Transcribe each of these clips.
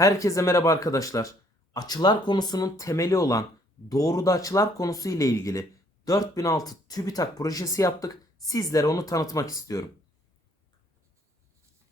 Herkese merhaba arkadaşlar. Açılar konusunun temeli olan doğruda açılar konusu ile ilgili 4006 TÜBİTAK projesi yaptık. Sizlere onu tanıtmak istiyorum.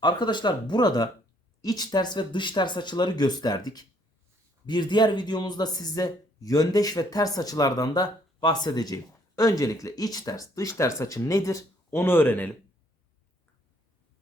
Arkadaşlar burada iç ters ve dış ters açıları gösterdik. Bir diğer videomuzda size yöndeş ve ters açılardan da bahsedeceğim. Öncelikle iç ters, dış ters açı nedir? Onu öğrenelim.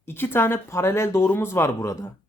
İki tane paralel doğrumuz var burada.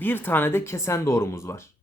Bir tane de kesen doğrumuz var.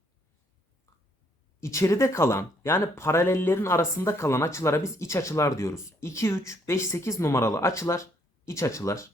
İçeride kalan yani paralellerin arasında kalan açılara biz iç açılar diyoruz. 2, 3, 5, 8 numaralı açılar iç açılar.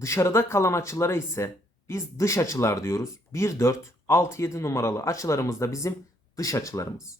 Dışarıda kalan açılara ise biz dış açılar diyoruz. 1, 4, 6, 7 numaralı açılarımız da bizim dış açılarımız.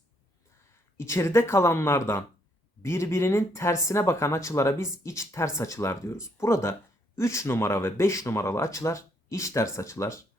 İçeride kalanlardan birbirinin tersine bakan açılara biz iç ters açılar diyoruz. Burada 3 numara ve 5 numaralı açılar iç ters açılar.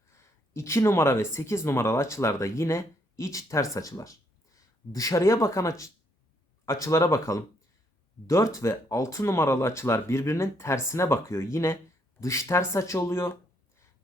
2 numara ve 8 numaralı açılarda yine iç ters açılar. Dışarıya bakan aç- açılara bakalım. 4 ve 6 numaralı açılar birbirinin tersine bakıyor. Yine dış ters açı oluyor.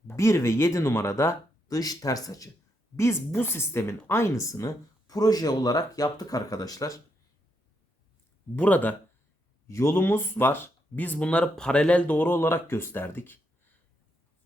1 ve 7 numarada dış ters açı. Biz bu sistemin aynısını proje olarak yaptık arkadaşlar. Burada yolumuz var. Biz bunları paralel doğru olarak gösterdik.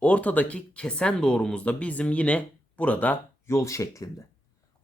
Ortadaki kesen doğrumuz da bizim yine burada yol şeklinde.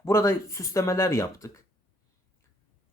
Burada süslemeler yaptık.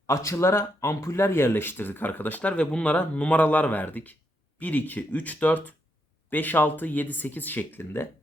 Açılara ampuller yerleştirdik arkadaşlar ve bunlara numaralar verdik. 1, 2, 3, 4, 5, 6, 7, 8 şeklinde.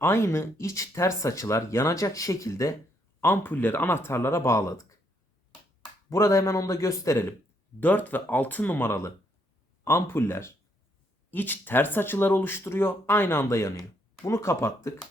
Aynı iç ters açılar yanacak şekilde ampulleri anahtarlara bağladık. Burada hemen onu da gösterelim. 4 ve 6 numaralı ampuller iç ters açılar oluşturuyor. Aynı anda yanıyor. Bunu kapattık.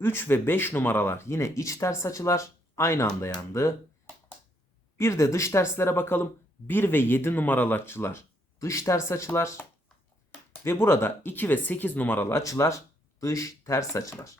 3 ve 5 numaralar yine iç ters açılar. Aynı anda yandı. Bir de dış terslere bakalım. 1 ve 7 numaralı açılar dış ters açılar. Ve burada 2 ve 8 numaralı açılar dış ters açılar.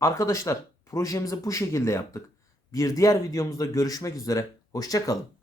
Arkadaşlar projemizi bu şekilde yaptık. Bir diğer videomuzda görüşmek üzere. Hoşçakalın.